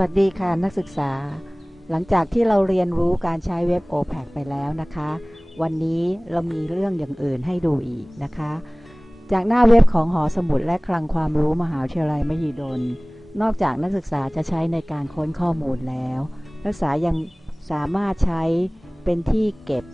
วัสดีค่ะนักศึกษา หลังจากที่เราเรียนรู้การใช้เว็บ OPAC ไปแล้วนะคะ วันนี้เรามีเรื่องอย่างอื่นให้ดูอีกนะคะ จากหน้าเว็บของหอสมุดและคลังความรู้มหาวิทยาลัยมหิดล นอกจากนักศึกษาจะใช้ในการค้นข้อมูลแล้ว นักศึกษายังสามารถใช้เป็นที่เก็บ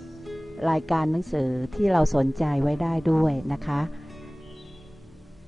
รายการหนังสือที่เราสนใจไว้ได้ด้วยนะคะ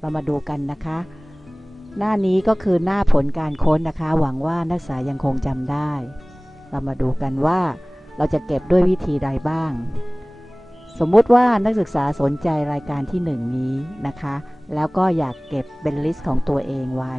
เรามาดูกันนะคะ หน้านี้ก็คือหน้าผลการค้นนะคะ หวังว่านักศึกษายังคงจำได้ เรามาดูกันว่าเราจะเก็บด้วยวิธีใดบ้าง สมมุติว่านักศึกษาสนใจรายการที่หนึ่งนี้นะคะ แล้วก็อยากเก็บเป็นลิสต์ของตัวเองไว้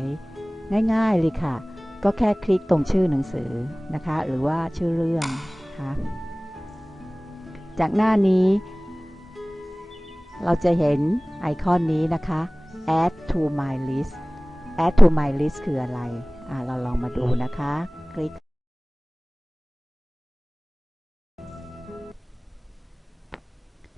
ง่ายๆเลยค่ะ ก็แค่คลิกตรงชื่อหนังสือนะคะ หรือว่าชื่อเรื่องนะคะจากหน้านี้ เราจะเห็นไอคอนนี้นะคะ add to my list add to my list คืออะไรอ่าเราลองมาดูนะคะ คลิก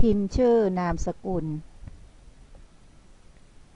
พิมพ์ชื่อนามสกุล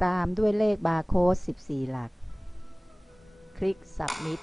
ตามด้วยเลขบาร์โค้ด 14 หลัก คลิก submit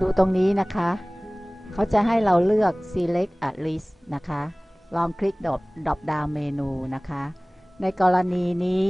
ดูตรงนี้นะคะ เขาจะให้เราเลือก select a list นะคะ ลองคลิกดรอปดรอปดาวเมนูนะคะ ในกรณีนี้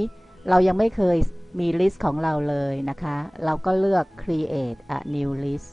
เรายังไม่เคยมีลิสต์ของเราเลยนะคะ เราก็เลือก create a new list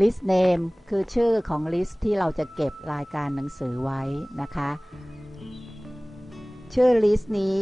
list name คือชื่อของลิสต์ที่เราจะเก็บรายการหนังสือไว้นะคะ ชื่อลิสต์นี้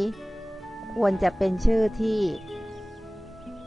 ควรจะเป็นชื่อที่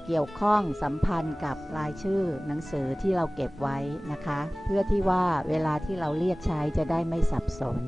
เกี่ยวข้องสัมพันธ์กับรายชื่อหนังสือที่เราเก็บไว้นะคะ เพื่อที่ว่าเวลาที่เราเรียกใช้จะได้ไม่สับสน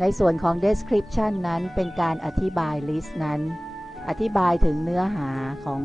ในส่วนของ description นั้นเป็นการอธิบาย list นั้น อธิบายถึงเนื้อหาของ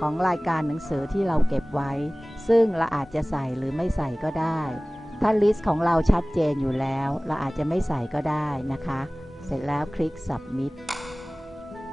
ของรายการหนังสือที่เราเก็บไว้ ซึ่งเราอาจจะใส่หรือไม่ใส่ก็ได้ ถ้า list ของเราชัดเจนอยู่แล้ว เราอาจจะไม่ใส่ก็ได้นะคะ เสร็จแล้วคลิก submit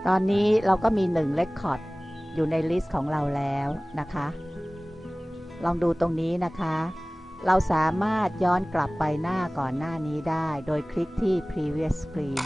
ตอนนี้เราก็มี 1 record อยู่ในลิสต์ของเราแล้วนะคะ ลองดูตรงนี้นะคะ เราสามารถย้อนกลับไปหน้าก่อนหน้านี้ได้ โดยคลิกที่ previous screen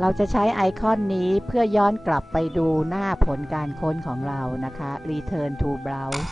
เราจะใช้ไอคอนนี้เพื่อย้อนกลับไปดูหน้าผลการค้นของเรานะคะ return to browse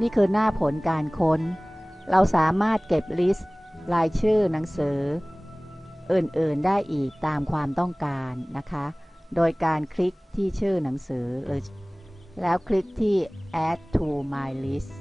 นี่คือหน้าผลการค้น เราสามารถเก็บลิสต์รายชื่อหนังสือ อื่นๆได้อีกตามความต้องการนะคะ โดยการคลิกที่ชื่อหนังสือหรือแล้วคลิกที่ add to my list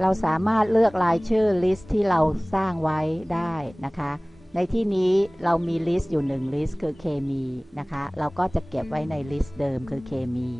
เราสามารถเลือกรายชื่อ list ที่เราสร้างไว้ได้นะคะ ในที่นี้เรามี list อยู่1 list คือเคมีนะคะ เราก็จะเก็บไว้ใน list เดิมคือเคมี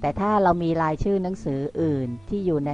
แต่ถ้าเรามีรายชื่อหนังสืออื่นที่อยู่ใน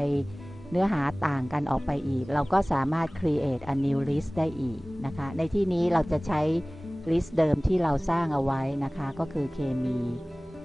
เนื้อหาต่างกันออกไปอีก เราก็สามารถ create a new list ได้อีกนะคะ ในที่นี้เราจะใช้ ลิสต์เดิมที่เราสร้างเอาไว้นะคะก็คือเคมี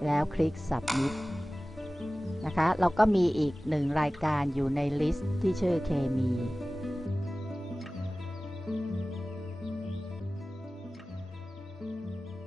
แล้วคลิก submit นะคะเราก็มีอีกหนึ่งรายการอยู่ในลิสต์ที่ชื่อเคมี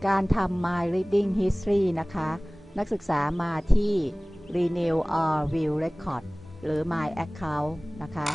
การทำ My Reading History นะคะ นักศึกษามาที่ Renew or View Record หรือ My Account นะคะ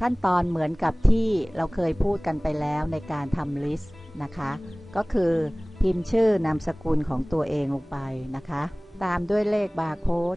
ขั้นตอนเหมือนกับที่เราเคยพูดกันไปแล้วในการทำลิสต์นะคะ ก็คือพิมพ์ชื่อนามสกุลของตัวเองลงไปนะคะ ตามด้วยเลขบาร์โค้ด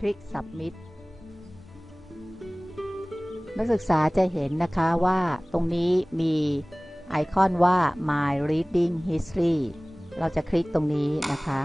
คลิก submit นักศึกษาจะเห็นนะคะว่าตรงนี้มีไอคอนว่า my reading history เราจะคลิกตรงนี้นะคะ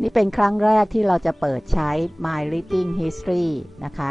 นี่เป็นครั้งแรกที่เราจะเปิดใช้ my reading history นะคะ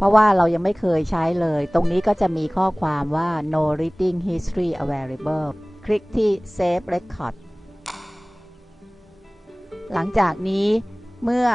เพราะว่าเรายังไม่เคยใช้เลย ตรงนี้ก็จะมีข้อความว่า no reading history available คลิกที่ save record หลังจากนี้เมื่อ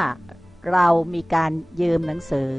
เรามีการยืมหนังสือ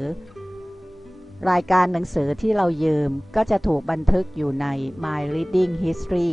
รายการหนังสือที่เรายืมก็จะถูกบันทึกอยู่ใน my reading history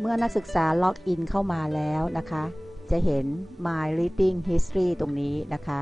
เมื่อนักศึกษาล็อกอินเข้ามาแล้วนะคะ จะเห็น My Reading History ตรงนี้นะคะ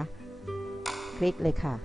คลิกเลยค่ะ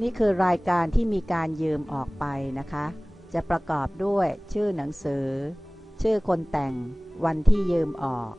นี่คือรายการที่มีการยืมออกไปนะคะ จะประกอบด้วยชื่อหนังสือ ชื่อคนแต่งวันที่ยืมออก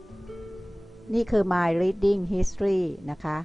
นี่คือ My Reading History นะคะ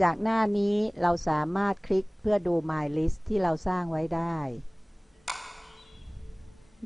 จากหน้านี้เราสามารถคลิกเพื่อดู My List ที่เราสร้างไว้ได้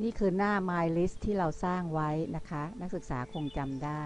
นี่คือหน้า My List ที่เราสร้างไว้นะคะ นักศึกษาคงจำได้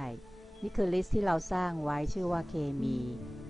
นี่คือลิสต์ที่เราสร้างไว้ชื่อว่าเคมี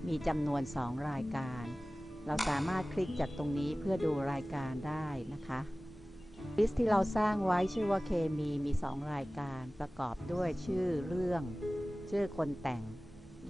มีจำนวน 2 รายการ เราสามารถคลิกจากตรงนี้เพื่อดูรายการได้นะคะลิสต์ที่เราสร้างไว้ชื่อว่าเคมีมี 2 รายการประกอบด้วยชื่อเรื่อง ชื่อคนแต่ง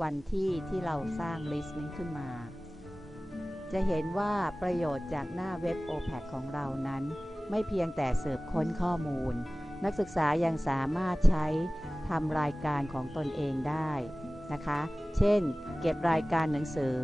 วันที่ที่เราสร้างลิสต์นี้ขึ้นมา จะเห็นว่าประโยชน์จากหน้าเว็บ OPAC ของเรานั้น ไม่เพียงแต่สืบค้นข้อมูล นักศึกษายังสามารถใช้ทำรายการของตนเองได้นะคะ เช่น เก็บรายการหนังสือ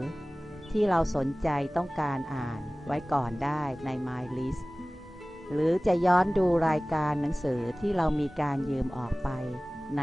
ที่เราสนใจต้องการอ่านไว้ก่อนได้ใน My List หรือจะย้อนดูรายการหนังสือที่เรามีการยืมออกไปใน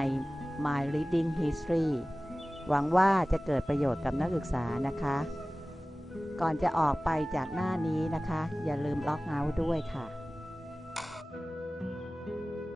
My Reading History หวังว่าจะเกิดประโยชน์กับนักศึกษานะคะ ก่อนจะออกไปจากหน้านี้นะคะ อย่าลืมล็อกเอาท์ด้วยค่ะ